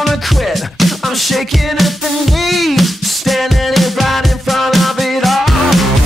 wanna quit. I'm shaking at the knees, standing here right in front of it all.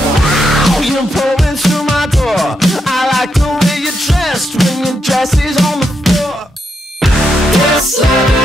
Wow, you're pulling through my door. I like the way you're dressed when your dress is on the floor. Yes, I